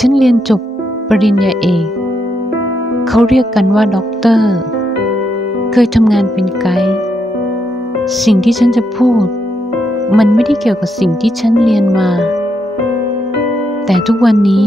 ฉันเรียนจบปริญญาเอก เขาเรียกกันว่าด็อกเตอร์ เคยทำงานเป็นไกด์ สิ่งที่ฉันจะพูด มันไม่ได้เกี่ยวกับสิ่งที่ฉันเรียนมา แต่ทุกวันนี้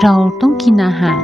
เราต้องกินอาหาร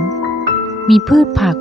มีพืชผัก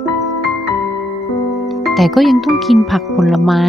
แต่ก็ยังต้องกินผักผลไม้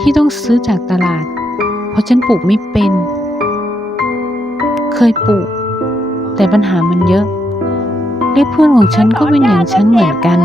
ที่ต้องซื้อจากตลาด เพราะฉันปลูกไม่เป็น เคยปลูก แต่ปัญหามันเยอะและเพื่อนของฉันก็เป็นอย่างฉันเหมือนกัน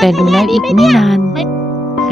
แต่ดูแลอีกไม่นาน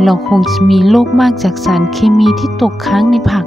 เราคงจะมีโรคมากจากสารเคมีที่ตกค้างในผัก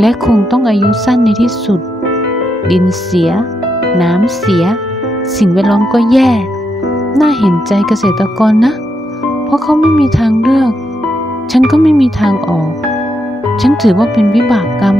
และคงต้องอายุสั้นในที่สุด ดินเสีย น้ำเสีย สิ่งแวดล้อมก็แย่ น่าเห็นใจเกษตรกรนะ เพราะเขาไม่มีทางเลือก ฉันก็ไม่มีทางออก ฉันถือว่าเป็นวิบากกรรม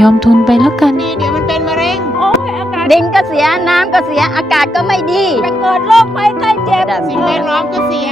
ยอมทนไปแล้วกัน นี่เดี๋ยวมันเป็นมะเร็ง โอ้ยอากาศดินก็เสียน้ำก็เสียอากาศก็ไม่ดีจะเกิดโรคภัยไข้เจ็บสิ่งแวดล้อมก็เสีย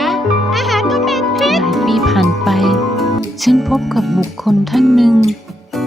อาหารก็เป็นพิษหลายปีผ่านไป ฉันพบกับบุคคลท่านหนึ่ง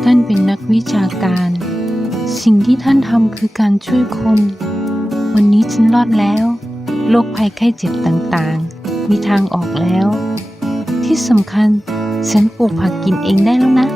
ท่านเป็นนักวิชาการ สิ่งที่ท่านทำคือการช่วยคน วันนี้ฉันรอดแล้วโรคภัยไข้เจ็บต่างๆ มีทางออกแล้ว ที่สำคัญฉันปลูกผักกินเองได้แล้วนะ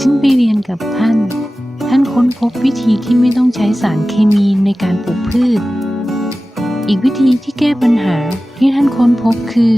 ฉันไปเรียนกับท่าน ท่านค้นพบวิธีที่ไม่ต้องใช้สารเคมีในการปลูกพืช อีกวิธีที่แก้ปัญหาที่ท่านค้นพบคือ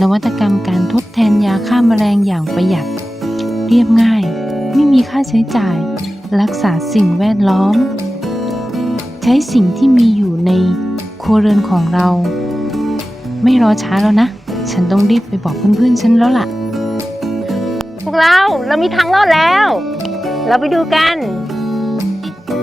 นวัตกรรมการทดแทนยาฆ่าแมลงอย่างประหยัด เรียบง่าย ไม่มีค่าใช้จ่าย รักษาสิ่งแวดล้อม ใช้สิ่งที่มีอยู่ในครัวเรือนของเรา ไม่รอช้าแล้วนะ ฉันต้องรีบไปบอกเพื่อนๆฉันแล้วล่ะ พวกเราเรามีทางรอดแล้ว เราไปดูกัน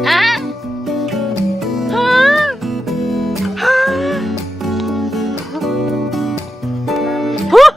อะฮะฮะฮะ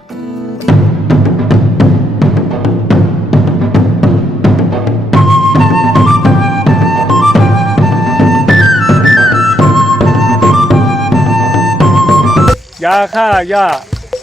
ยาฆ่าหญ้า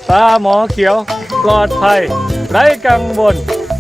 ตาหมอเขียว ปลอดภัย ไร้กังวล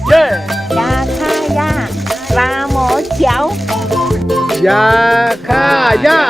เย้ยาฆ่าหญ้าปลาหมอเขียวยาฆ่าหญ้า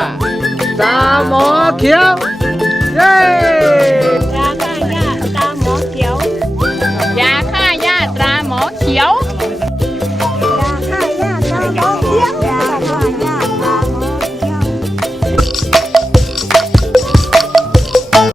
ตาหมอเขียวเย้ตรา